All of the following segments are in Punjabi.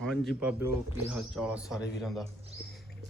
ਹਾਂਜੀ ਬਾਬਿਓ ਕੀ ਹਾਲ ਚਾਲ ਆ ਸਾਰੇ ਵੀਰਾਂ ਦਾ?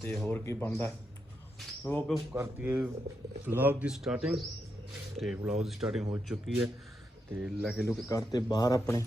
ਤੇ ਹੋਰ ਕੀ ਬਣਦਾ? ਸੋ ਬਾਬਿਓ ਕਰਤੀ ਵਲੌਗ ਦੀ ਸਟਾਰਟਿੰਗ ਤੇ ਵਲੌਗ ਦੀ ਸਟਾਰਟਿੰਗ ਹੋ ਚੁੱਕੀ ਹੈ ਤੇ ਲਗੇ ਲੋਕ ਕਰਤੇ ਬਾਹਰ ਆਪਣੇ।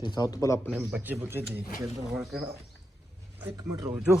ਤੇ ਸਭ ਤੋਂ ਪਹਿਲਾਂ ਆਪਣੇ ਬੱਚੇ ਬੁੱਚੇ ਦੇਖ ਕੇ ਅੰਦਰ ਵੜ ਕੇ ਨਾ ਇੱਕ ਮਿੰਟ ਰੋ ਜੋ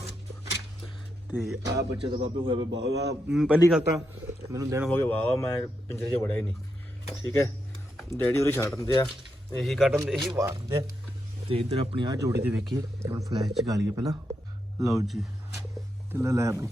ਤੇ ਆ ਬੱਚੇ ਦਾ ਬਾਬੇ ਹੋਇਆ ਵਾ ਪਹਿਲੀ ਗੱਲ ਤਾਂ ਮੈਨੂੰ ਦਿਨ ਹੋ ਗਏ ਵਾਵਾ ਮੈਂ ਪਿੰਜਰੇ 'ਚ ਵੜਿਆ ਹੀ ਨਹੀਂ। ਠੀਕ ਹੈ? ਡੈਡੀ ਉਹਦੇ ਛੱਡ ਦਿੰਦੇ ਆ, ਇਹੀ ਕੱਢ ਦਿੰਦੇ, ਇਹੀ ਵਾਰ ਦਿੰਦੇ ਆ। ਤੇ ਇੱਧਰ ਆਪਣੀ ਆ ਜੋੜੀ ਤੇ ਵੇਖੀਏ ਤੇ ਹੁਣ ਫਲੈਸ਼ ਚ ਗਾਲੀਏ ਪਹਿਲਾਂ। ਲਓ ਜੀ ਤੇ ਲੈ ਲੈ ਆਪਣੀ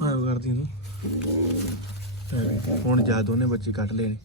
ਹਾਂ ਕਰਦੀ ਨੂੰ ਹੁਣ ਜਾ ਦੋਨੇ ਬੱਚੇ ਕੱਢ ਲੈਣੇ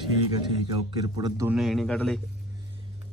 ਠੀਕ ਹੈ ਠੀਕ ਹੈ ਓਕੇ, ਰਿਪੋਰਟ ਦੋਨੇ ਇਹਨੇ ਕੱਢ ਲਏ।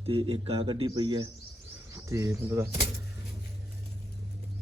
ਤੇ ਇੱਕ ਆ ਕੱਢੀ ਪਈ ਹੈ, ਤੇ ਮਤਲਬ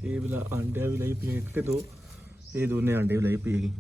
ਇਹ ਵਾਲਾ ਆਂਡਿਆਂ ਵੀ ਲਈ ਪਈ ਇੱਕ ਤੇ ਦੋ। ਇਹ ਦੋਨੇ ਆਂਡੇ ਵੀ ਲਈ ਪਈ ਹੈਗੀ।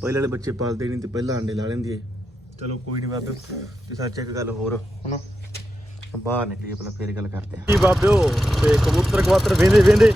ਪਹਿਲੇ ਵਾਲੇ ਬੱਚੇ ਪਾਲਦੇ ਨਹੀਂ ਤੇ ਪਹਿਲਾਂ ਆਂਡੇ ਲਾ ਲੈਂਦੀ ਏ ਚਲੋ ਕੋਈ ਨਹੀਂ ਬਾਬੇ, ਤੇ ਸੱਚ ਇੱਕ ਗੱਲ ਹੋਰ ਹਨਾ? ਬਾਹਰ ਨਿਕਲੀਏ ਪਹਿਲਾਂ ਫੇਰ ਗੱਲ ਕਰਦੇ ਆ ਕੀ ਬਾਬਿਓ, ਤੇ ਕਬੂਤਰ ਕਬੂਤਰ ਵੇਂਦੇ ਵੇਂਦੇ,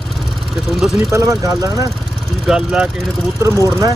ਤੇ ਤੁਹਾਨੂੰ ਦੱਸਣੀ ਪਹਿਲਾਂ ਮੈਂ ਗੱਲ ਹੈ ਨਾ ਕੀ ਗੱਲ ਆ ਕਿਸੇ ਨੇ ਕਬੂਤਰ ਮੋੜਨਾ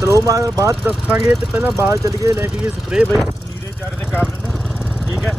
ਚਲੋ ਮੈਂ ਬਾਅਦ ਦੱਸਾਂਗੇ, ਤੇ ਪਹਿਲਾਂ ਬਾਹਰ ਚੱਲ ਕੇ ਲੈ ਕੇ ਗਏ ਸਪਰੇਅ ਬਈ ਨੀਰੇ ਚਾਰੇ ਦੇ ਕਾਰਨ ਦਿੰਦੇ ਠੀਕ ਹੈ?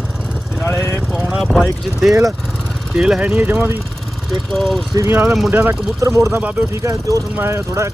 ਤੇ ਨਾਲੇ ਪਾਉਣਾ ਬਾਈਕ 'ਚ ਤੇਲ ਤੇਲ ਹੈ ਨਹੀਂ ਜਮਾ ਵੀ। ਤੇ ਇੱਕ ਸਿਵੀਆਂ ਵਾਲੇ ਮੁੰਡਿਆਂ ਦਾ ਕਬੂਤਰ ਮੋੜਦਾ ਬਾਬਿਓ, ਠੀਕ ਹੈ? ਤੇ ਉਹ ਤੁਹਾਨੂੰ ਮੈਂ ਥੋੜਾ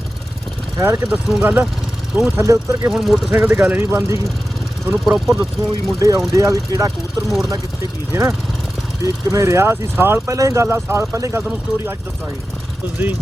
ਠਹਿਰ ਕੇ ਦੱਸੂ ਗੱਲ। ਤੂੰ ਥੱਲੇ ਉਤਰ ਕੇ ਹੁਣ ਮੋਟਰਸਾਈਕਲ ਦੀ ਗੱਲ ਨਹੀਂ ਬਣਦੀ ਤੁਹਾਨੂੰ ਪ੍ਰੋਪਰ ਦੱਸੂ ਵੀ ਮੁੰਡੇ ਆਉਂਦੇ ਆ ਵੀ ਕਿਹੜਾ ਕਬੂਤਰ ਮੋੜਨਾ ਕਿੱਥੇ ਕੀ ਹੈ ਨਾ। ਤੇ ਕਿਵੇਂ ਰਿਹਾ ਸੀ? ਸਾਲ ਪਹਿਲਾਂ ਹੀ ਗੱਲ ਆ ਸਾਲ ਪਹਿਲਾਂ ਹੀ ਗੱਲ ਤੁਹਾਨੂੰ ਸਟੋਰੀ ਅੱਜ ਦੱਸਾਂਗੇ। ਤੁਸੀਂ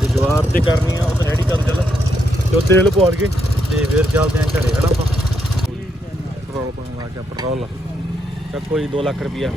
ਤੇ ਜਵਾਬ ਤੇ ਕਰਨੀ ਆ ਉਹ ਤਾਂ ਰੈਡੀ ਕਰਨ ਚੱਲ। ਤੇ ਉਹ ਤੇਲ ਪਵਾ ਕੇ ਤੇ ਫਿਰ ਚੱਲਦੇ ਆਂ ਘਰੇ ਹਨਾ ਆਪਾਂ? ਪੈਟਰੋਲ ਪਾਉਣ ਲੱਗ ਗਿਆ ਪੈਟਰੋਲ। ਚੱਕੋ ਜੀ 2 ਲੱਖ ਰੁਪਿਆ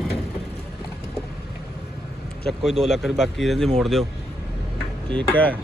ਚੱਕੋ ਜੀ 2 ਲੱਖ ਰੁਪਏ ਬਾਕੀ ਰਹਿੰਦੇ ਮੋੜ ਦਿਓ। ਠੀਕ ਹੈ।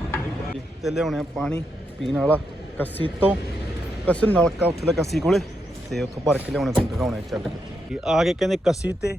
ਤੇ ਲਿਆਉਣੇ ਆ ਪਾਣੀ। ਪੀਣ ਵਾਲਾ ਕੱਸੀ ਤੋਂ, ਕੱਸੀ ਨਲਕਾ ਉੱਥੇ ਦਾ ਕੱਸੀ ਕੋਲੇ ਤੇ ਉੱਥੋਂ ਭਰ ਕੇ ਲਿਆਉਣੇ ਤੁਹਾਨੂੰ ਦਿਖਾਉਣੇ ਚੱਲ। ਕੇ ਆ ਕੇ ਕਹਿੰਦੇ ਕੱਸੀ ਤੇ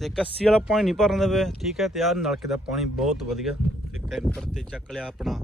ਤੇ ਕੱਸੀ ਵਾਲਾ ਪਾਣੀ ਨਹੀਂ ਭਰਨ ਦੇਵੇ ਠੀਕ ਹੈ, ਤੇ ਆਹ ਨਲਕੇ ਦਾ ਪਾਣੀ ਬਹੁਤ ਵਧੀਆ ਤੇ ਕੈਂਪਰ ਤੇ ਚੱਕ ਲਿਆ ਆਪਣਾ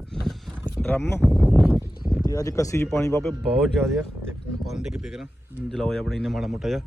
ਡਰਮ। ਤੇ ਅੱਜ ਕੱਸੀ 'ਚ ਪਾਣੀ ਬਾਬੇ ਬਹੁਤ ਜ਼ਿਆਦਾ ਆ, ਤੇ ਹੁਣ ਪਾਣੀ ਦੇ ਕੇ ਬੇਕਰਾਂ ਜਲਾਓ ਆਪਣਾ ਇੰਨਾ ਮਾੜਾ ਮੋਟਾ ਜਿਹਾ।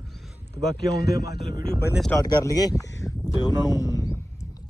ਤੇ ਬਾਕੀ ਆਉਂਦੇ ਆ, ਮੈਂ ਕਿਹਾ ਚਲੋ ਵੀਡੀਓ ਪਹਿਲੇ ਸਟਾਰਟ ਕਰ ਲਈਏ, ਤੇ ਉਹਨਾਂ ਨੂੰ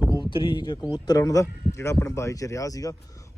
ਕਬੂਤਰੀ, ਕਬੂਤਰ ਉਹਨਾਂ ਦਾ, ਜਿਹੜਾ ਆਪਣੇ ਬਾਈ ਚ ਰਿਹਾ ਸੀਗਾ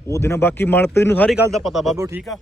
ਉਹ ਦਿਨਾਂ ਬਾਕੀ ਮਨਪ੍ਰੀਤ ਨੂੰ ਸਾਰੀ ਗੱਲ ਦਾ ਪਤਾ ਬਾਬੇ ਠੀਕ ਆ?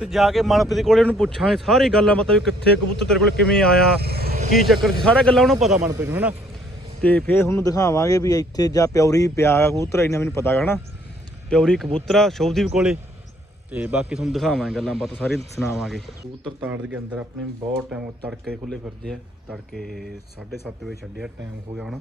ਤੇ ਜਾ ਕੇ ਮਨਪ੍ਰੀਤ ਕੋਲੇ ਉਹਨੂੰ ਪੁੱਛਾਂਗੇ, ਸਾਰੀ ਗੱਲਾਂ ਮਤਲਬ ਵੀ ਕਿੱਥੇ, ਕਬੂਤਰ ਤੇਰੇ ਕੋਲ ਕਿਵੇਂ ਆਇਆ, ਕੀ ਚੱਕਰ ਸੀ, ਸਾਰਾ ਗੱਲਾਂ ਉਹਨੂੰ ਪਤਾ ਮਨਪ੍ਰੀਤ ਨੂੰ, ਹਨਾ? ਤੇ ਫੇਰ ਤੁਹਾਨੂੰ ਦਿਖਾਵਾਂਗੇ ਵੀ ਇੱਥੇ ਜਾਂ ਪਿਉਰੀ ਪਿਆ ਕਬੂਤਰ ਇਹਨਾਂ ਮੈਨੂੰ ਪਤਾ ਗਾ, ਹਨਾ? ਪਿਉਰੀ ਕਬੂਤਰਾ ਸ਼ੋਭਦੀਪ ਕੋਲੇ। ਤੇ ਬਾਕੀ ਤੁਹਾਨੂੰ ਦਿਖਾਵਾਂਗੇ ਗੱਲਾਂ ਬਾਤਾਂ, ਸਾਰੀ ਸੁਣਾਵਾਂਗੇ। ਕਬੂਤਰ ਤਾੜ ਦੇ ਅੰਦਰ ਆਪਣੇ ਬਹੁਤ ਟਾਈਮ ਤੜਕੇ ਖੁੱਲੇ ਫਿਰਦੇ ਆ, ਤੜਕੇ 7:30 ਵਜੇ ਛੱਡਿਆ ਟਾਈਮ ਹੋ ਗਿਆ ਹੁਣ।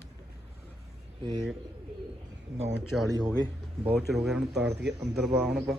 ਤੇ 9:40 ਹੋ ਗਏ, ਬਹੁਤ ਚਿਰ ਹੋ ਗਿਆ ਹੁਣ ਤਾੜ ਅੰਦਰ ਬਾ ਹੁਣ ਆਪਾਂ,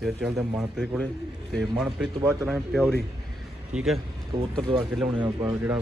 ਫਿਰ ਚੱਲਦੇ ਹਾਂ ਮਨਪ੍ਰੀਤ ਕੋਲੇ, ਤੇ ਮਨਪ੍ਰੀਤ ਤੋਂ ਬਾਅਦ ਚਲਾਂਗੇ ਪਿਉਰੀ ਠੀਕ ਹੈ? ਕਬੂਤਰ ਦਵਾ ਕੇ ਲਿਆਉਣੇ ਆਪਾਂ, ਜਿਹੜਾ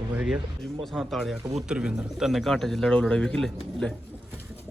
ਉਹ ਹੈਗੀ ਆ, ਜਿੰਮੋ ਸਾਂ ਤਾੜਿਆ ਕਬੂਤਰ ਵੀ ਅੰਦਰ, ਤਿੰਨ ਘੰਟੇ ਚ ਲੜੋ ਲੜੇ ਵੇਖ, ਲੈ ਲੈ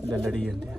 ਲੈ ਲੜੀ ਜਾਂਦੇ ਆ,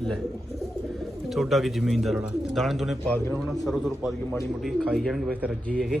ਲੈ ਇਹ ਤੁਹਾਡਾ ਕੀ ਜ਼ਮੀਨ ਦਾ ਰੌਲਾ, ਤੇ ਦਾਣੇ ਦੋਨੇ ਪਾ ਕੇ ਹੁਣ ਸਰੋਂ ਸਰੋਂ ਪਾ ਕੇ ਮਾੜੀ ਮੋਟੀ ਖਾਈ ਜਾਣਗੇ, ਵੈਸੇ ਰੱਜੀ ਹੈਗੇ,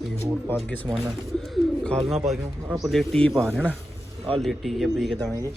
ਤੇ ਹੋਰ ਪਾ ਕੇ ਸਮਾਨਾ ਖਾਲਣਾ ਪਾ ਕੇ ਆ ਪੱਲੇ ਟੀ ਪਾ ਲੈਣਾ ਆ ਲੇਟੀ ਜੇ ਬਰੀਕ ਦਾਣੇ ਜੇ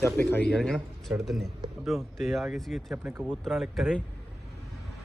ਤੇ ਆਪੇ ਖਾਈ ਜਾਣਗੇ ਨਾ ਛੱਡ ਦਿੰਨੇ ਅਬਿਓ ਤੇ ਆ ਗਏ ਸੀ ਇੱਥੇ ਆਪਣੇ ਕਬੂਤਰਾਂ ਵਾਲੇ ਕਰੇ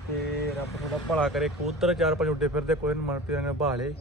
ਤੇ ਰੱਬ ਤੁਹਾਡਾ ਭਲਾ ਕਰੇ, ਕਬੂਤਰ ਚਾਰ ਪੰਜ ਉੱਡੇ ਫਿਰਦੇ, ਕੋਈ ਮਨਪ੍ਰੀਤ ਨੇ ਭਾਲੇ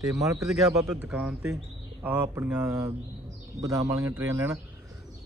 ਤੇ ਮਨਪ੍ਰੀਤ ਗਿਆ ਬਾਬੇ ਦੁਕਾਨ ਤੇ, ਆ ਆਪਣੀਆਂ ਬਦਾਮ ਵਾਲੀਆਂ ਟਰੇਆਂ ਲੈਣ।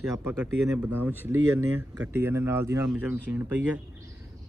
ਤੇ ਆਪਾਂ ਕੱਟੀ ਜਾਂਦੇ ਹਾਂ ਬਦਾਮ, ਛਿੱਲੀ ਜਾਂਦੇ ਆ, ਕੱਟੀ ਜਾਂਦੇ ਨਾਲ ਦੀ ਨਾਲ ਮੇਰਾ ਮਸ਼ੀਨ ਪਈ ਹੈ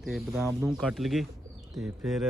ਤੇ ਬਦਾਮ ਨੂੰ ਕੱਟ ਲਈਏ, ਤੇ ਫਿਰ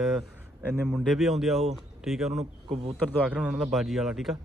ਇੰਨੇ ਮੁੰਡੇ ਵੀ ਆਉਂਦੇ ਆ ਉਹ, ਠੀਕ ਆ, ਉਹਨਾਂ ਨੂੰ ਕਬੂਤਰ ਦਵਾ ਕੇ ਉਹਨਾਂ ਦਾ ਬਾਜੀ ਵਾਲਾ, ਠੀਕ ਆ?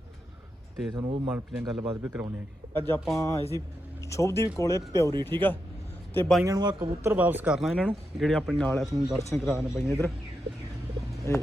ਤੇ ਤੁਹਾਨੂੰ ਉਹ ਮਨਪ੍ਰੀਤ ਨਾਲ ਗੱਲਬਾਤ ਵੀ ਕਰਾਉਣੀ ਹੈਗੀ। ਅੱਜ ਆਪਾਂ ਆਏ ਸੀ ਸ਼ੋਭਦੀਪ ਕੋਲੇ ਪਿਉਰੀ ਠੀਕ ਆ? ਤੇ ਬਾਈਆਂ ਨੂੰ ਆ ਕਬੂਤਰ ਵਾਪਸ ਕਰਨਾ ਇਹਨਾਂ ਨੂੰ, ਜਿਹੜੇ ਆਪਣੇ ਨਾਲ ਆ, ਤੁਹਾਨੂੰ ਦਰਸ਼ਨ ਕਰਾਉਣ ਬਾਈਆਂ ਇਧਰ।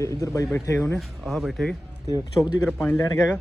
ਇਧਰ ਬਾਈ ਬੈਠੇ ਹੋਣੇ ਆਹ ਬੈਠੇ ਹੈਗੇ। ਤੇ ਸ਼ੋਭਦੀਪ ਕਰ ਪਾਣੀ ਲੈਣ ਗਿਆ ਗਾ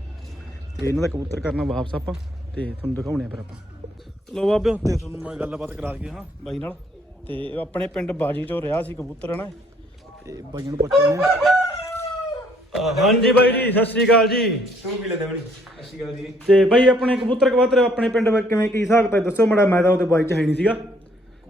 ਤੇ ਇਹਨਾਂ ਦਾ ਕਬੂਤਰ ਕਰਨਾ ਵਾਪਸ ਆਪਾਂ, ਤੇ ਤੁਹਾਨੂੰ ਦਿਖਾਉਣੇ ਆ ਫਿਰ ਆਪਾਂ। ਲੋ ਬਾਬਿਓ, ਤੇ ਤੁਹਾਨੂੰ ਮੈਂ ਗੱਲਬਾਤ ਕਰਾ ਕੇ ਹਾਂ, ਬਾਈ ਨਾਲ। ਤੇ ਆਪਣੇ ਪਿੰਡ ਬਾਜੀ ਚੋਂ ਰਿਹਾ ਸੀ ਕਬੂਤਰ, ਹਨਾ? ਤੇ ਬਾਈਆਂ ਨੂੰ ਪੁੱਛਦੇ ਆ। ਅਹ ਹਾਂਜੀ ਬਾਈ ਜੀ ਸਤਿ ਸ੍ਰੀ ਅਕਾਲ ਜੀ। ਤੂੰ ਵੀ ਲੈਦਾ ਬੜੀ ਅੱਛੀ ਗੱਲ ਜੀ। ਤੇ ਬਾਈ ਆਪਣੇ ਕਬੂਤਰ ਕਬੂਤਰ ਆਪਣੇ ਪਿੰਡ ਵਿੱਚ ਕਿਵੇਂ ਕੀ ਹਿਸਾਬ ਤਾਂ ਦੱਸੋ ਮੜਾ ਮੈਂ ਤਾਂ ਉਹਦੇ ਬਾਈ ਚ ਹੈ ਨਹੀਂ ਸੀਗਾ।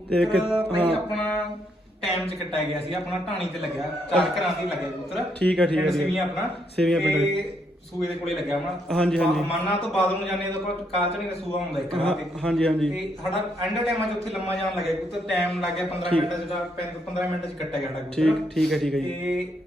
ਤੇ ਕਿ ਹਾਂ। ਆਪਣਾ ਟਾਈਮ ਚ ਕੱਟਿਆ ਗਿਆ ਸੀ ਆਪਣਾ ਢਾਣੀ ਤੇ ਲੱਗਿਆ ਚਾਰ ਘਰਾਂ ਦੀ ਲੱਗਿਆ ਕਬੂਤਰ। ਠੀਕ ਆ ਠੀਕ ਆ ਪਿੰਡ ਠੀਕ ਆ। ਸਿਵੀਆਂ ਆਪਣਾ। ਸਿਵੀਆਂ ਪਿੰਡ। ਤੇ ਸੂਏ ਦੇ ਕੋਲੇ ਲੱਗਿਆ ਆਪਣਾ। ਹਾਂਜੀ, ਹਾਂਜੀ। ਮਾਨਾ ਤੋਂ ਬਾਦਲ ਨੂੰ ਜਾਣੇ ਦਾ ਕਾਲਚਣੀ ਦਾ ਸੂਆ ਹੁੰਦਾ ਇੱਕ ਰਾਹ ਹਾਂ, ਤੇ ਹਾਂਜੀ ਹਾਂਜੀ। ਤੇ ਸਾਡਾ ਐਂਡ ਟਾਈਮਾਂ ਚ ਉੱਥੇ ਲੰਮਾ ਜਾਣ ਲੱਗਿਆ। ਕਬੂਤਰ ਟਾਈਮ ਲੱਗ ਗਿਆ 15 ਠੀਕ। ਮਿੰਟ ਚ ਦਾ 15 ਮਿੰਟ ਚ ਕੱਟਿਆ ਗਿਆ ਸਾਡਾ ਠੀਕ ਕਬੂਤਰ। ਠੀਕ ਹੈ ਠੀਕ ਹੈ ਜੀ। ਤੇ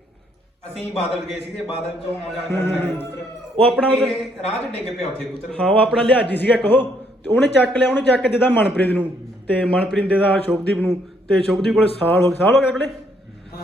ਅਸੀਂ ਬਾਦਲ ਗਏ ਸੀਗੇ ਬਾਦਲ ਚੋਂ ਆਉਣ ਜਾਣ ਕਰਦਾ ਕਬੂਤਰ ਉਹ ਆਪਣਾ ਇਹ ਰਾਹ ਚ ਡਿੱਗ ਪਿਆ ਉੱਥੇ ਕਬੂਤਰ ਹਾਂ ਉਹ ਆਪਣਾ ਲਿਹਾਜੀ ਸੀਗਾ ਇੱਕ ਉਹ। ਤੇ ਉਹਨੇ ਚੱਕ ਲਿਆ ਉਹਨੇ ਚੱਕ ਕੇ ਦਿੱਤਾ ਮਨਪ੍ਰੀਤ ਨੂੰ। ਤੇ ਮਨਪ੍ਰੀਤ ਦੇ ਦਾ ਸ਼ੋਭਦੀਪ ਨੂੰ। ਤੇ ਸ਼ੋਭਦੀਪ ਕੋਲੇ ਸਾਲ ਹੋ ਗਿਆ ਸਾਲ ਹੋ ਗਿਆ ਕੋਲੇ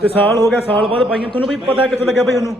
ਤੇ ਸਾਲ ਹੋ ਗਿਆ ਸਾਲ ਬਾਅਦ ਪਾਈਆਂ। ਤੁਹਾਨੂੰ ਵੀ ਪਤਾ ਕਿੱਥੋਂ ਲੱਗਿਆ ਬਈ ਉਹਨੂੰ?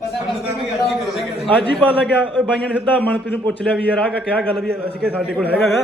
ਅੱਜ ਹੀ ਪਤਾ ਲੱਗਿਆ। ਹੀ ਓਏ ਬਾਈਆਂ ਨੇ ਸਿੱਧਾ ਮਨਪ੍ਰੀਤ ਨੂੰ ਪੁੱਛ ਲਿਆ ਵੀ ਯਾਰ ਆਹ ਕਿਆ ਗੱਲ ਵੀ ਅਸੀਂ ਕਿ ਸਾਡੇ ਕੋਲ ਹੈਗਾਗਾ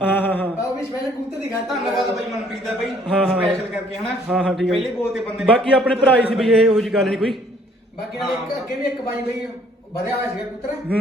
ਹਾਂ ਹਾਂ ਹਾਂ। ਬਾਬੂ ਸਪੈਸ਼ਲ ਕਬੂਤਰ ਦੀ ਗੱਲ ਧੰਨਵਾਦ ਬਾਈ ਮਨਪ੍ਰੀਤ ਦਾ ਬਾਈ ਹਾਂ, ਹਾਂ। ਸਪੈਸ਼ਲ ਕਰਕੇ ਹਨਾ? ਹਾਂ ਹਾਂ ਠੀਕ ਹੈ। ਪਹਿਲੇ ਬੋਲ ਤੇ ਬੰਦੇ ਨੇ ਬਾਕੀ ਆਪਣੇ ਭਰਾ ਹੀ ਸੀ ਵੀ ਇਹ ਉਹੋ ਜੀ ਗੱਲ ਨਹੀਂ ਕੋਈ। ਬਾਕੀ ਨਾਲ ਇੱਕ ਅੱਗੇ ਵੀ ਇੱਕ ਬਾਈ ਬਈ ਵਧਿਆ ਹੋਇਆ ਸੀਗਾ ਕਬੂਤਰ ਹੂੰ।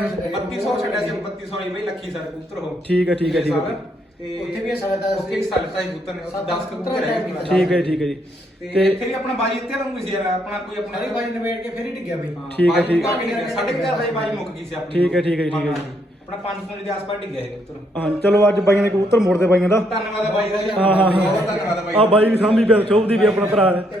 3200 ਛੱਡਿਆ ਸੀ 3200 ਨਹੀਂ ਬਾਈ ਲੱਖੀ ਸਰ ਕਬੂਤਰ ਹੋ ਠੀਕ ਹੈ ਠੀਕ ਹੈ ਠੀਕ ਹੈ। ਤੇ ਉੱਥੇ ਵੀ ਦਸ ਉੱਥੇ ਵੀ ਸਾਡਾ ਤਾਂ ਕਬੂਤਰ ਨੇ ਸੱਤ 10 ਕਬੂਤਰ ਹੈ। ਹੈ ਠੀਕ ਹੈ ਠੀਕ ਹੈ ਜੀ। ਤੇ ਇੱਥੇ ਵੀ ਆਪਣਾ ਬਾਜੀ ਇੱਥੇ ਲਾਉਂਗੀ ਸੀ ਯਾਰ ਆਪਣਾ ਕੋਈ ਆਪਣਾ ਸਾਰੀ ਬਾਈ ਨਵੇੜ ਕੇ ਫਿਰ ਹੀ ਡਿੱਗਿਆ ਬਈ। ਠੀਕ ਹੈ, ਠੀਕ ਹੈ। ਸਾਡੇ ਘਰ ਦਾ ਬਾਜੀ ਮੁੱਕ ਗਈ ਸੀ ਆਪਣੀ। ਠੀਕ ਹੈ, ਠੀਕ ਹੈ, ਠੀਕ ਹੈ। ਆਪਣਾ 500 ਦੇ ਆਸ-ਪਾਸ ਡਿੱਗਿਆ ਹੈ ਕਬੂਤਰ। ਹਾਂ ਚਲੋ ਅੱਜ ਬਾਈਆਂ ਨੇ ਕਬੂਤਰ ਮੋੜਦੇ ਬਾਈਆਂ ਦਾ। ਧੰਨਵਾਦ ਬਾਈ ਦਾ ਜੀ। ਹਾਂ ਹਾਂ ਬਹੁਤ ਧੰਨਵਾਦ ਬਾਈ ਹਾਂ ਆ ਬਾਈ ਵੀ ਸਾਂਭੀ ਪਿਆ ਸ਼ੋਭਦੀ ਵੀ ਆਪਣਾ ਭਰਾ ਹੈ। ਤੇ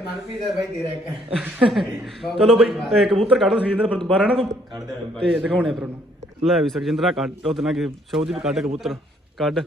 ਮਨਪ੍ਰੀਤ ਦਾ ਬਾਈ ਤੇਰਾ ਇੱਕ। ਚਲੋ ਬਈ ਇਹ ਕਬੂਤਰ ਕੱਢ ਸੁਖਜਿੰਦਰ ਫਿਰ ਦੁਬਾਰਾ ਨਾ ਤੂੰ? ਕੱਢ ਦੇ ਤੇ ਦਿਖਾਉਣੇ ਫਿਰ ਉਹਨੂੰ। ਲੈ ਵੀ ਸੁਖਜਿੰਦਰਾ ਕੱਢ ਉਹਦੇ ਨਾਲ ਕਿ ਸ਼ੋਭਦੀ ਵੀ ਕੱਢ ਕਬੂਤਰ। ਕੱਢ।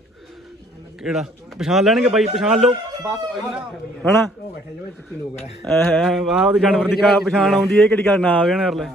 ਕਿਹੜਾ? ਪਛਾਣ ਲੈਣਗੇ ਬਾਈ ਪਛਾਣ ਲਓ। ਬਸ ਉਹੀ ਨਾ ਹਨਾ? ਉਹ ਬੈਠੇ ਜੋ ਚਿੱਟੀ ਲੋਕ ਹੈ ਐ ਵਾਹ ਉਹਦੇ ਜਾਨਵਰ ਦੀ ਕਾ ਪਛਾਣ ਆਉਂਦੀ ਹੈ ਇਹ ਕਿਹੜੀ ਗੱਲ ਨਾ ਆ ਗਿਆ ਨਾ ਯਾਰ ਲੈ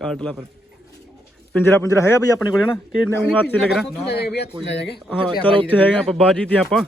ਕੱਢ ਲਾ ਫਿਰ ਪਿੰਜਰਾ ਪਿੰਜਰਾ ਹੈਗਾ ਬਈ ਆਪਣੇ ਕੋਲ ਹਨਾ? ਕਿ ਉਹ ਹੱਥ 'ਚ ਲੱਗਣਾ? ਉੱਥੇ ਲੈ ਜਾਗੇ ਵੀ ਹੱਥ ਲੈ ਜਾਗੇ। ਹਾਂ ਚਲੋ ਉੱਥੇ ਹੈਗੇ ਆਪਾਂ ਬਾਜੀ ਤੇ ਆਪਾਂ।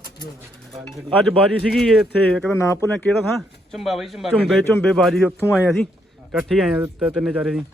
ਅੱਜ ਬਾਜੀ ਸੀਗੀ ਇੱਥੇ ਇੱਕ ਤਾਂ ਨਾਂ ਭੁੱਲਿਆ ਕਿਹੜਾ ਥਾਂ? ਚੁੰਬਾ ਬਾਈ ਚੁੰਬਾ ਝੁੰਬੇ ਝੁੰਬੇ ਬਾਜੀ ਸੀ, ਉੱਥੋਂ ਆਏ ਅਸੀਂ। ਇਕੱਠੇ ਹੀ ਆਏ ਆ ਤੇ ਤਿੰਨੇ ਚਾਰੇ ਸੀ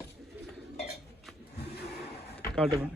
ਕੱਢ ਬਣ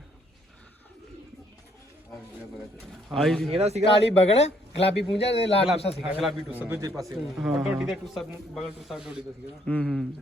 ਆਈ ਜੀ ਇਹਦਾ ਸੀਗਾ ਕਾਲੀ ਬਗੜ ਗੁਲਾਬੀ ਪੂੰਝਾ ਦੇ ਲਾਲ ਟੁੱਸਾ ਸੀਗਾ। ਗੁਲਾਬੀ ਟੂਸਾ ਦੂਜੇ ਪਾਸੇ। ਹਾਂ। ਟੋਟੀ ਦੇ ਟੂਸਾ ਬਗਲ ਟੂਸਾ ਟੋਟੀ ਦਾ ਸੀਗਾ ਹੂੰ ਹੂੰ।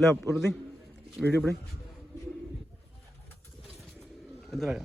ਲੈ ਉਰਦੀ। ਵੀਡੀਓ ਬਣੀ ਇੱਧਰ ਆ ਜਾ।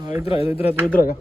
ਹਾਂ ਇੱਧਰ ਆ ਜਾ ਇੱਧਰ ਆ ਤੂੰ ਇੱਧਰ ਆ ਜਾ।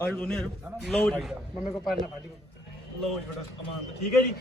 ਆਜੋ ਦੋਨੇ ਆਜੋ ਲਓ ਜੀ। ਮੰਮੀ ਕੋ ਪੜਨਾ ਫਾੜੀ ਲਓ ਜੀ ਬੜਾ ਅਮਾਨ ਠੀਕ ਹੈ ਜੀ?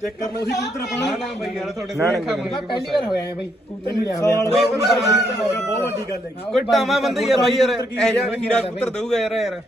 ਚੈੱਕ ਕਰ ਲਓ ਤੁਸੀਂ ਕਬੂਤਰ ਆਪਣਾ ਨਾ। ਨਾ ਬਾਈ ਯਾਰ ਤੁਹਾਡੇ ਕੋਲ ਖਾਵਾਂਗੇ ਮੈਂ ਪਹਿਲੀ ਵਾਰ ਹੋਇਆ ਹੈ ਬਾਈ ਕਬੂਤਰ ਮਿਲਿਆ ਸਾਲ ਹੋਇਆ ਬਹੁਤ ਵੱਡੀ ਗੱਲ ਹੈ ਕੋਈ ਟਾਮਾ ਬੰਦਾ ਹੀ ਆ ਬਾਈ ਯਾਰ ਇਹ ਜਿਹਾ ਹੀਰਾ ਪੁੱਤਰ ਦਊਗਾ ਯਾਰ ਯਾਰ।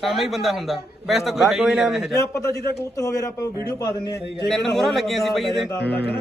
ਟਾਮਾ ਹੀ ਬੰਦਾ ਹੁੰਦਾ। ਵੈਸੇ ਤਾਂ ਕੋਈ ਕੋਈ ਨਾ ਜੇ ਆਪਾਂ ਤਾਂ ਜਿਹਦਾ ਕਬੂਤਰ ਹੋ ਗਿਆ ਆਪਾਂ ਵੀਡੀਓ ਪਾ ਦਿੰਨੇ ਆ ਜੇ ਤਿੰਨ ਮੋਹਰਾਂ ਲੱਗੀਆਂ ਸੀ ਬਾਈ ਇਹਦੇ।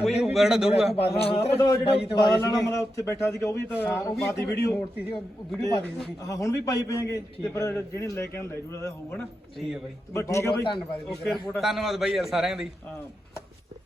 ਕੋਈ ਹੋਊਗਾ ਜਿਹੜਾ ਦਊਗਾ। ਹਾਂ ਜਿਹੜਾ ਬਾਲ ਵਾਲਾ ਮਤਲਬ ਉੱਥੇ ਬੈਠਾ ਸੀਗਾ ਉਹ ਵੀ ਤਾਂ ਪਾਤੀ ਵੀਡੀਓ। ਮੋੜਤੀ ਸੀ ਉਹ ਵੀਡੀਓ ਪਾ ਦਿੱਤੀ ਸੀ। ਹਾਂ ਹੁਣ ਵੀ ਪਾਈ ਪਏਗੇ ਤੇ ਪਰ ਜਿਹਨੇ ਲੈ ਕੇ ਆਉਣ ਲੈ ਜੂਗਾ ਹੋਊਗਾ ਨਾ। ਠੀਕ ਹੈ ਬਾਈ। ਬਸ ਠੀਕ ਹੈ ਬਹੁਤ ਬਈ। ਧੰਨਵਾਦ ਜੀ ਓਕੇ ਰਿਪੋਰਟ ਧੰਨਵਾਦ ਬਾਈ ਯਾਰ ਸਾਰਿਆਂ ਦੀ ਹਾਂ।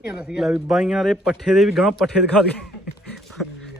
ਕਹਿੰਦਾ ਸੀਗਾ। ਲੈ ਵੀ ਬਾਈਆਂ ਦੇ ਪੱਠੇ ਦੇ ਵੀ ਗਾਂ ਪੱਠੇ ਦਿਖਾ ਦੇ।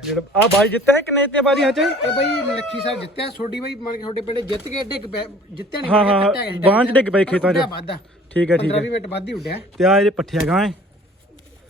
ਜਿਹੜਾ ਆ ਬਾਈ ਜਿੱਤਿਆ ਕਿੰਨੇ ਤੇ ਬਾਦੀਆਂ ਚ? ਇਹ ਬਾਈ ਲੱਖੀ ਸਾਹਿਬ ਜਿੱਤਿਆ। ਛੋਡੀ ਬਾਈ ਮੰਨ ਕੇ ਤੁਹਾਡੇ ਪਿੰਡ ਜਿੱਤ ਕੇ ਡਿੱਗ ਪਿਆ ਜਿੱਤਿਆ ਨਹੀਂ ਹਾਂ, ਹਾਂ, ਬਾਂਹ 'ਚ ਡਿੱਗ ਪਏ ਖੇਤਾਂ 'ਚ। ਵਾਧਾ। ਠੀਕ ਹੈ ਠੀਕ 15 ਹੈ 20 ਮਿੰਟ ਵੱਧ ਹੀ ਉੱਡਿਆ। ਤੇ ਆ ਇਹਦੇ ਪੱਠੇ ਗਾਂ ਹੈ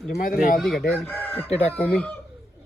ਜਮਾ ਇਹਦੇ ਨਾਲ ਦੀ ਕੱਢਿਆ ਚਿੱਟੇ ਟਾਕੋਂ ਵੀ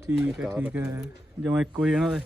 ਠੀਕ ਹੈ ਠੀਕ ਹੈ ਜਮਾ ਇੱਕੋ ਹੀ ਇਹਨਾਂ ਦੇ।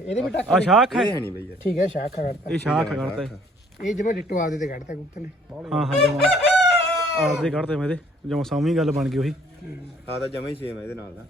ਇਹਦੇ ਵੀ ਟਾਕਾ ਆ ਸ਼ਾਖ ਹੈ? ਇਹ ਨਹੀਂ ਬਈ ਠੀਕ ਹੈ ਸ਼ਾਖ ਕੱਢਤਾ ਇਹ ਸ਼ਾਖ ਕੱਢਤਾ ਹੈ। ਇਹ ਜਮਾ ਡਿੱਟੋ ਆਪਦੇ ਤੇ ਕੱਢਤਾ ਕਬੂਤਰ ਨੇ। ਹਾਂ ਹਾਂ ਜਮਾ। ਆਪਦੇ ਕੱਢਤੇ ਮੈਂ ਇਹਦੇ। ਜਮਾ ਸਾਹਮਣੀ ਗੱਲ ਬਣ ਗਈ ਉਹੀ। ਆ ਤਾਂ ਜਮਾ ਹੀ ਸੇਮ ਹੈ ਇਹਦੇ ਨਾਲ ਦਾ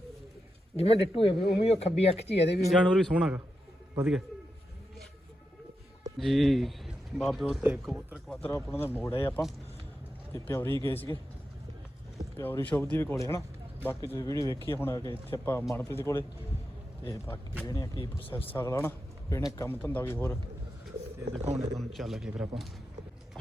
ਜਿਵੇਂ ਡਿੱਟੂ ਹੈ ਉਵੇਂ ਉਹ ਖੱਬੀ ਅੱਖ 'ਚ ਹੀ ਇਹਦੇ ਵੀ। ਜਾਨਵਰ ਵੀ ਸੋਹਣਾ ਗਾ। ਵਧੀਆ। ਜੀ ਬਾਬੇ ਉੱਤੇ ਕਬੂਤਰ ਕਵਾਤਰ ਆਪਣਾ ਦਾ ਮੋੜ ਹੈ ਆਪਾਂ। ਤੇ ਪਿਉਰੀ ਗਏ ਸੀਗੇ। ਪਿਉਰੀ ਸ਼ੋਪ ਦੀ ਵੀ ਕੋਲੇ ਹਨਾ? ਬਾਕੀ ਤੁਸੀਂ ਵੀਡੀਓ ਵੇਖੀ ਹੁਣ ਆ ਕੇ ਇੱਥੇ ਆਪਾਂ ਮਨਪ੍ਰੀਤ ਕੋਲੇ। ਤੇ ਬਾਕੀ ਵੇਣੇ ਕੀ ਪ੍ਰੋਸੈਸ ਅਗਲਾ ਨਾ ਵੇਣੇ ਕੰਮ ਧੰਦਾ ਵੀ ਹੋਰ। ਤੇ ਦਿਖਾਉਣੇ ਤੁਹਾਨੂੰ ਚੱਲ ਕੇ ਫਿਰ ਆਪਾਂ।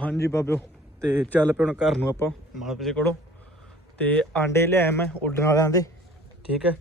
ਹਾਂਜੀ ਬਾਬਿਓ ਤੇ ਚੱਲ ਹੁਣ ਘਰ ਨੂੰ ਆਪਾਂ। ਦੇ ਕੋਲੋਂ ਤੇ ਆਂਡੇ ਲਿਆਇਆ ਮੈਂ ਉੱਡਣ ਵਾਲਿਆਂ ਦੇ ਠੀਕ ਹੈ?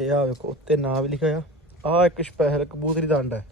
ਇਹ ਆ ਵੇਖੋ ਉੱਤੇ ਨਾਂ ਵੀ ਲਿਖਿਆ ਆ। ਆ ਇੱਕ ਸਪੈਸ਼ਲ ਕਬੂਤਰੀ ਦਾ ਅੰਡਾ ਹੈ।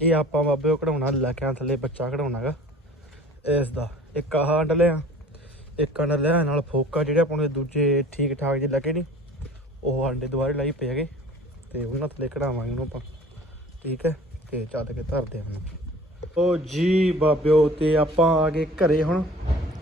ਇਹ ਆਪਾਂ ਬਾਬੇ ਕਢਾਉਣਾ ਲੱਕਿਆਂ ਥੱਲੇ ਬੱਚਾ ਕਢਾਉਣਾਗਾ। ਇਸ ਦਾ। ਇੱਕ ਆਹ ਅੰਡਾ ਲਿਆ ਇੱਕ ਅੰਡਾ ਲਿਆ ਨਾਲ ਫੋਕਾ ਜਿਹੜੇ ਆਪਾਂ ਨੂੰ ਦੂਜੇ ਠੀਕ ਠਾਕ ਜਿਹੇ ਲੱਗੇ ਨਹੀਂ ਉਹ ਅੰਡੇ ਦੁਬਾਰੇ ਲਾਈ ਪਏ ਹੈਗੇ। ਤੇ ਉਹਨਾਂ ਥੱਲੇ ਕਢਾਵਾਂਗੇ ਉਹਨੂੰ ਆਪਾਂ ਠੀਕ ਹੈ? ਤੇ ਚੱਲ ਕੇ ਧਰਦੇ ਹਾਂ ਓ ਜੀ ਬਾਬਿਓ, ਤੇ ਆਪਾਂ ਆ ਗਏ ਘਰੇ ਹੁਣ।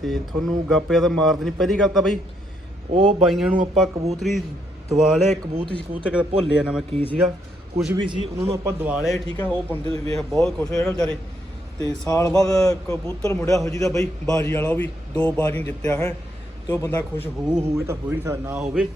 ਤੇ ਤੁਹਾਨੂੰ ਗਾਪਿਆ ਤਾਂ ਮਾਰ ਦੇਣੀ ਪਹਿਲੀ ਗੱਲ ਤਾਂ ਬਈ, ਉਹ ਬਾਈਆਂ ਨੂੰ ਆਪਾਂ ਕਬੂਤਰੀ ਦਵਾ ਲਿਆ ਕਬੂਤਰੀ ਕਬੂਤਰ ਕਿਤੇ ਭੁੱਲਿਆ ਨਾ ਮੈਂ ਕੀ ਸੀਗਾ। ਕੁਝ ਵੀ ਸੀ, ਉਹਨਾਂ ਨੂੰ ਆਪਾਂ ਦਵਾ ਲਿਆ, ਠੀਕ ਆ? ਉਹ ਬੰਦੇ ਤੁਸੀਂ ਵੇਖ, ਬਹੁਤ ਖੁਸ਼ ਹੋਏ ਨਾ ਵਿਚਾਰੇ। ਤੇ ਸਾਲ ਬਾਅਦ ਕਬੂਤਰ ਮੁੜਿਆ ਹੋ ਜਿਹਦਾ ਬਈ, ਬਾਜੀ ਵਾਲਾ ਉਹ ਵੀ, ਦੋ ਬਾਜ਼ੀਆਂ ਜਿੱਤਿਆ ਹੈ। ਤੇ ਉਹ ਬੰਦਾ ਖੁਸ਼ ਹੋ ਹੋਏ ਤਾਂ ਹੋਈ ਨਾ ਹੋਵੇ,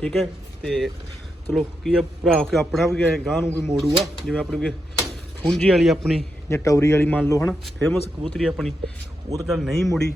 ਠੀਕ ਹੈ? ਤੇ ਚਲੋ, ਕੀ ਆ, ਭਰਾ ਆਪਣਾ ਵੀ ਗਾਂ ਨੂੰ ਕੋਈ ਮੋੜੂਗਾ ਜਿਵੇਂ ਆਪਣੀ ਕੋਈ ਫੁੰਜੀ ਵਾਲੀ ਆਪਣੀ। ਜਾਂ ਟੌਰੀ ਵਾਲੀ ਮੰਨ ਲਓ, ਹਨਾ? ਫੇਮਸ ਕਬੂਤਰੀ ਆਪਣੀ। ਉਹ ਤਾਂ ਚੱਲ ਨਹੀਂ ਮੁੜੀ।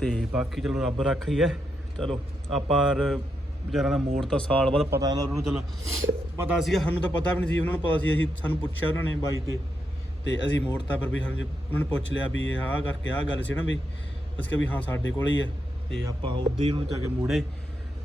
ਤੇ ਬਾਕੀ ਚਲੋ ਰੱਬ ਰੱਖ ਹੀ ਹੈ। ਚਲੋ, ਆਪਾਂ ਰ- ਵਿਚਾਰਿਆਂ ਦਾ ਮੋੜ ਤਾਂ ਸਾਲ ਬਾਅਦ ਪਤਾ ਲੱਗਾ ਉਹਨੂੰ ਚਲੋ ਪਤਾ ਸੀਗਾ, ਸਾਨੂੰ ਤਾਂ ਪਤਾ ਵੀ ਨਹੀਂ ਸੀ, ਉਹਨਾਂ ਨੂੰ ਪਤਾ ਸੀ, ਅਸੀਂ ਸਾਨੂੰ ਪੁੱਛਿਆ ਉਹਨਾਂ ਨੇ ਬਾਈ ਤੇ। ਤੇ ਅਸੀਂ ਮੋੜਤਾ ਪਰ ਵੀ ਸਾਨੂੰ ਉਹਨਾਂ ਨੇ ਪੁੱਛ ਲਿਆ ਵੀ ਇਹ ਆਹ ਕਰਕੇ ਆਹ ਗੱਲ ਸੀ ਨਾ ਵੀ, ਅਸੀਂ ਕਿਹਾ ਵੀ ਹਾਂ, ਸਾਡੇ ਕੋਲ ਹੀ ਹੈ। ਤੇ ਆਪਾਂ ਉਦੋਂ ਹੀ ਉਹਨੂੰ ਜਾ ਕੇ ਮੋੜੇ।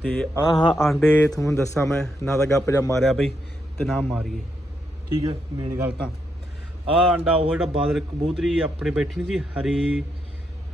ਤੇ ਆਹ ਆਂਡੇ ਤੁਹਾਨੂੰ ਦੱਸਾਂ ਮੈਂ, ਨਾ ਤਾਂ ਗੱਪ ਜਾਂ ਮਾਰਿਆ ਬਈ, ਤੇ ਨਾ ਮਾਰੀਏ। ਠੀਕ ਹੈ ਮੇਨ ਗੱਲ ਤਾਂ। ਆਹ ਆਂਡਾ ਉਹ ਜਿਹੜਾ ਬਾਦਲ ਕਬੂਤਰੀ ਆਪਣੇ ਬੈਠੀ ਨਹੀਂ ਸੀ ਹਰੀ,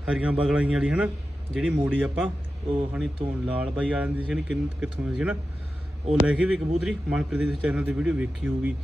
ਹਰੀਆਂ ਬਗਲਾਈਆਂ ਵਾਲੀ, ਹਨਾ? ਜਿਹੜੀ ਮੋੜੀ ਆਪਾਂ, ਉਹ ਹਣੀ ਤੋਂ ਲਾਲ ਬਾਈ ਵਾਲਿਆਂ ਦੀ ਸੀ ਹਨੀ ਕਿੱਥੋਂ ਦੀ ਸੀ ਨਾ ਉਹ ਲੈ ਕੇ ਵੀ ਕਬੂਤਰੀ, ਮਨਪ੍ਰੀਤ ਦੇ ਚੈਨਲ ਤੇ ਵੀਡੀਓ ਵੇਖੀ ਹੋਊਗੀ।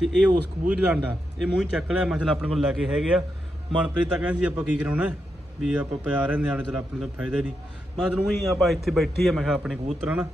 ਤੇ ਇਹ ਉਸ ਕਬੂਤਰੀ ਦਾ ਅੰਡਾ, ਇਹ ਮੂੰਹ ਹੀ ਚੱਕ ਲਿਆ, ਮੈਂ ਚਲ ਆਪਣੇ ਕੋਲ ਲੈ ਕੇ ਹੈਗੇ ਆ। ਮਨਪ੍ਰੀਤ ਤਾਂ ਕਹਿੰਦੀ ਸੀ ਆਪਾਂ ਕੀ ਕਰਾਉਣਾ ਵੀ ਆਪਾਂ ਪਿਆ ਰਹਿੰਦੇ ਆਣੇ ਤੇ ਆਪਣੇ ਤੋਂ ਫਾਇਦਾ ਹੀ ਨਹੀਂ। ਮੈਂ ਤੈਨੂੰ ਹੀ ਆਪਾਂ ਇੱਥੇ ਬੈਠੀ ਆ, ਮੈਂ ਕਿਹਾ ਆਪਣੇ ਕਬੂਤਰ ਹਨਾ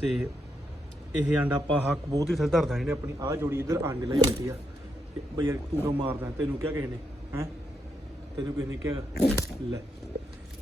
ਤੇ ਇਹ ਅੰਡਾ ਆਪਾਂ ਹੱਕ ਬਹੁਤ ਹੀ ਥਲ ਧਰਦਾ, ਇਹਨੇ ਆਪਣੀ ਆਹ ਜੋੜੀ ਇੱਧਰ ਆਂਡੇ ਲਈ ਬੈਠੀ ਆ। ਤੇ ਬਈ ਯਾਰ ਤੂੰ ਕਿਉਂ ਮਾਰਦਾ? ਤੈਨੂੰ ਕਿਹਾ ਕਿਸੇ ਨੇ, ਹੈ? ਤੈਨੂੰ ਕਿਸੇ ਨੇ ਕਿਹਾ? ਲੈ,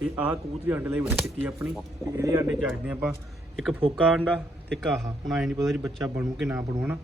ਇਹ ਆਹ ਕਬੂਤਰੀ ਆਂਡੇ ਲਈ ਬੜੀ ਚਿੱਟੀ ਆਪਣੀ, ਤੇ ਇਹਦੇ ਆਂਡੇ ਚੱਕਦੇ ਆਪਾਂ ਇੱਕ ਫੋਕਾ ਆਂਡਾ ਤੇ ਇੱਕ ਆਹ। ਹੁਣ ਐ ਨਹੀਂ ਪਤਾ ਜੀ ਬੱਚਾ ਬਣੂ ਕਿ ਨਾ ਬਣੂ, ਹਨਾ?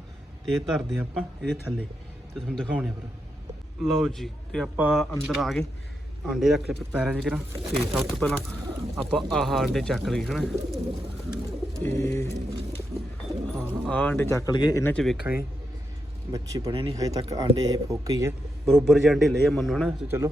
ਤੇ ਇਹ ਧਰਦੇ ਆਪਾਂ ਇਹਦੇ ਥੱਲੇ, ਤੇ ਤੁਹਾਨੂੰ ਦਿਖਾਉਣੇ ਆ ਫਿਰ। ਲਓ ਜੀ, ਤੇ ਆਪਾਂ ਅੰਦਰ ਆ ਗਏ। ਆਂਡੇ ਰੱਖ ਲਏ ਪੈਰਾਂ 'ਚ ਕਰਾਂ ਤੇ ਸਭ ਤੋਂ ਪਹਿਲਾਂ ਆਪਾਂ ਆਹ ਆਂਡੇ ਚੱਕ ਲਏ ਹਨਾ? ਤੇ ਹਾਂ, ਆਹ ਆਂਡੇ ਚੱਕ ਲਏ ਇਹਨਾਂ 'ਚ ਵੇਖਾਂਗੇ। ਬੱਚੇ ਬਣੇ ਨਹੀਂ ਹਜੇ ਤੱਕ ਆਂਡੇ ਇਹ ਫੋਕੇ ਹੀ ਹੈ ਬਰੋਬਰ ਜਿਹੇ ਆਂਡੇ ਲਏ ਆ ਮੰਨੋ ਹਨਾ ਚਲੋ।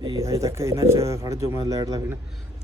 ਤੇ ਹਜੇ ਤੱਕ ਇਹਨਾਂ 'ਚ ਖੜ ਜੋ ਮੈਂ ਲਾਈਟ ਲਾ ਕੇ ਨਾ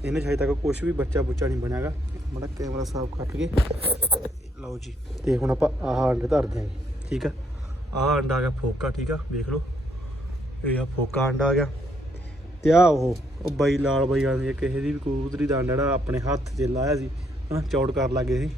ਇਹਨਾਂ 'ਚ ਹਜੇ ਤੱਕ ਕੁਝ ਵੀ ਬੱਚਾ ਬੁੱਚਾ ਨਹੀਂ ਬਣਿਆਗਾ। ਮੜਾ ਕੈਮਰਾ ਸਾਫ਼ ਕੱਟ ਕੇ, ਲਓ ਜੀ। ਤੇ ਹੁਣ ਆਪਾਂ ਆਹ ਅੰਡੇ ਧਰ ਦਿਆਂਗੇ ਠੀਕ ਆ? ਆਹ ਆਂਡਾ ਆ ਗਿਆ ਫੋਕਾ, ਠੀਕ ਆ? ਵੇਖ ਲਓ। ਇਹ ਆ ਫੋਕਾ ਆਂਡਾ ਆ ਗਿਆ। ਤੇ ਆ ਉਹ ਉਹ ਬਾਈ, ਲਾਲ ਬਾਈ ਵਾਲੀ ਕਿਸੇ ਦੀ ਵੀ ਕਬੂਤਰੀ ਦਾ ਆਂਡਾ ਜਿਹੜਾ ਆਪਣੇ ਹੱਥ 'ਚ ਲਾਇਆ ਸੀ, ਹਨਾ, ਚੌੜ ਕਰ ਲੱਗੇ ਸੀ।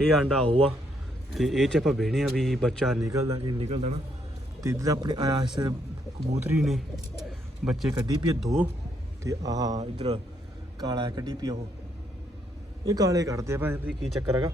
ਇਹ ਆਂਡਾ ਉਹ ਆ। ਤੇ ਇਹ 'ਚ ਆਪਾਂ ਵੇਹਣੇ ਆ ਵੀ ਬੱਚਾ ਨਿਕਲਦਾ ਕਿ ਨਿਕਲਦਾ ਨਾ। ਤੇ ਇੱਧਰ ਆਪਣੇ ਆਇਆ ਇਸ ਕਬੂਤਰੀ ਨੇ ਬੱਚੇ ਕੱਢੀ ਪਈ ਦੋ, ਤੇ ਆਹ ਇੱਧਰ ਕਾਲਾ ਕੱਢੀ ਪਈ ਉਹ। ਇਹ ਕਾਲੇ ਕੱਢਦੇ ਆ ਭਾਵੇਂ ਕੀ ਚੱਕਰ ਹੈਗਾ।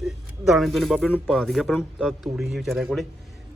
ਤੇ ਦਾਣੇ ਦੋਨੇ ਬਾਬੇ ਨੂੰ ਪਾ ਦਈਏ ਆਪਾਂ ਨੂੰ ਤੂੜੀ ਜੀ ਵਿਚਾਰਿਆਂ ਕੋਲੇ।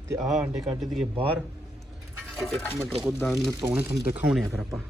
ਤੇ ਆਹ ਅੰਡੇ ਕੱਢ ਦਈਏ ਬਾਹਰ। ਤੇ ਇੱਕ ਮਿੰਟ ਰੁਕੋ, ਦਾਣੇ ਨੂੰ ਪਾਉਣੇ, ਤੁਹਾਨੂੰ ਦਿਖਾਉਣੇ ਆ ਫਿਰ ਆਪਾਂ।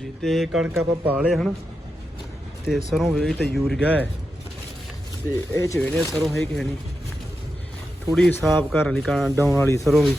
ਜੀ ਤੇ ਕਣਕ ਆਪਾਂ ਪਾ ਲਿਆ, ਹਨਾ। ਤੇ ਸਰੋਂ ਵੀ ਤੇ ਯੂਰੀਆ ਹੈ। ਤੇ ਇਹ ਚ ਵੇਨੇ ਸਰੋਂ ਹੈ ਕਿ ਨਹੀਂ। ਥੋੜੀ ਸਾਫ਼ ਕਰਨ ਲਈ ਕਾਂ ਡਾਉਣ ਵਾਲੀ ਸਰੋਂ ਵੀ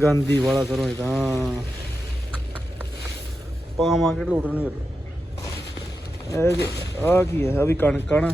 ਗੰਦੀ ਵਾਲਾ ਸਰੋਂ ਇਹ ਤਾਂ ਪਾਵਾਂਗੇ ਲੋਟ ਨਹੀਂ ਇਹ ਆ ਕੀ ਹੈ ਆ ਵੀ ਕਣਕ ਆ ਨਾ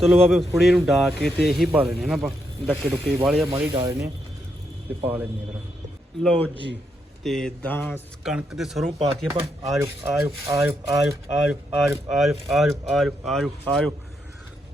ਚਲੋ ਬਾਬੇ ਥੋੜੀ ਇਹਨੂੰ ਡਾ ਕੇ ਤੇ ਇਹੀ ਪਾ ਲੈਣੇ ਨਾ ਆਪਾਂ ਡੱਕੇ ਡੁੱਕੇ ਵਾਲੇ ਮਾੜੀ ਡਾ ਲੈਣੇ ਆ ਤੇ ਪਾ ਲੈਣੇ ਫਿਰ ਲਓ ਜੀ ਤੇ ਤਾਂ ਕਣਕ ਤੇ ਸਰੋਂ ਪਾਤੀ ਆਪਾਂ ਆ ਜਾਓ ਆ ਜਾਓ ਆ ਜਾਓ ਆ ਜਾਓ ਆ ਜਾਓ ਆ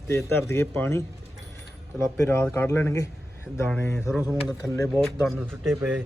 ਤੇ ਧਰ ਦਈਏ ਪਾਣੀ ਚਲੋ ਆਪੇ ਰਾਤ ਕੱਢ ਲੈਣਗੇ। ਦਾਣੇ ਸਰੋਂ ਸਰੋਂ ਦੇ ਥੱਲੇ ਬਹੁਤ ਦਾਣੇ ਟੁੱਟੇ ਪਏ।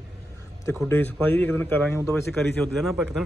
ਤੇ ਖੁੱਡੇ ਦੀ ਸਫ਼ਾਈ ਵੀ ਇੱਕ ਦਿਨ ਕਰਾਂਗੇ ਉਹ ਤਾਂ ਵੈਸੇ ਕਰੀ ਸੀ ਉਹਦੇ ਨਾ ਆਪਾਂ ਇੱਕ ਦਿਨ।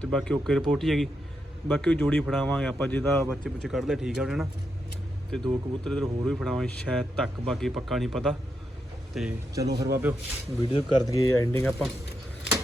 ਤੇ ਬਾਕੀ ਓਕੇ ਰਿਪੋਰਟ ਹੀ ਹੈਗੀ। ਬਾਕੀ ਉਹ ਜੋੜੀ ਫੜਾਵਾਂਗੇ ਆਪਾਂ, ਜਿਹਦਾ ਬੱਚੇ ਬੱਚੇ ਕੱਢ ਕੱਢਦੇ ਠੀਕ ਆ ਉਹਨੇ ਨਾ। ਤੇ ਦੋ ਕਬੂਤਰ ਇਧਰ ਹੋਰ ਵੀ ਫੜਾਵਾਂਗੇ, ਸ਼ਾਇਦ ਤੱਕ ਬਾਕੀ ਪੱਕਾ ਨਹੀਂ ਪਤਾ। ਤੇ ਚਲੋ ਫਿਰ ਬਾਬਿਓ ਵੀਡੀਓ ਕਰ ਦਈਏ ਐਂਡਿੰਗ ਆਪਾਂ।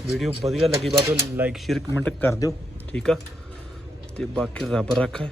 ਵੀਡੀਓ ਵਧੀਆ ਲੱਗੀ ਬਾਬਿਓ ਲਾਈਕ ਸ਼ੇਅਰ ਕਮੈਂਟ ਕਰ ਦਿਓ, ਠੀਕ ਆ। ਤੇ ਬਾਕੀ ਰੱਬ ਰੱਖਾ।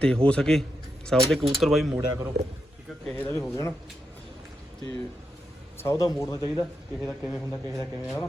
ਤੇ ਹੋ ਸਕੇ ਸਭ ਦੇ ਕਬੂਤਰ ਬਾਈ ਮੋੜਿਆ ਕਰੋ। ਠੀਕ ਹੈ ਕਿਸੇ ਦਾ ਵੀ ਹੋ ਗਿਆ ਨਾ। ਤੇ ਸਭ ਦਾ ਮੋੜਨਾ ਚਾਹੀਦਾ, ਕਿਸੇ ਦਾ ਕਿਵੇਂ ਹੁੰਦਾ, ਕਿਸੇ ਦਾ ਕਿਵੇਂ ਹੈ ਨਾ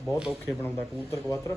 ਬਹੁਤ ਔਖੇ ਬਣਾਉਂਦਾ ਕਬੂਤਰ ਕਵਾਤਰ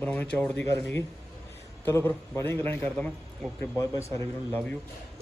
ਬਣਾਉਣੇ ਚੌੜ ਦੀ ਗੱਲ ਨਹੀਂਗੀ ਚਲੋ ਫਿਰ ਬੜੀਆਂ ਗੱਲਾਂ ਨਹੀਂ ਕਰਦਾ ਮੈਂ। ਓਕੇ, ਬਾਏ ਬਾਏ ਸਾਰੇ ਵੀਰਾਂ ਨੂੰ ਲਵ ਯੂ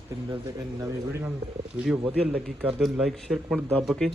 ਤੇ ਮਿਲਦੇ ਹਾਂ ਨਵੀਂ ਵੀਡੀਓ ਨਾਲ। ਵੀਡੀਓ ਵਧੀਆ ਲੱਗੀ, ਕਰ ਦਿਓ ਲਾਈਕ ਸ਼ੇਅਰ ਕਮੈਂਟ ਦੱਬ ਕੇ।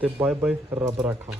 ਤੇ ਬਾਏ ਬਾਏ, ਰੱਬ ਰਾਖਾ।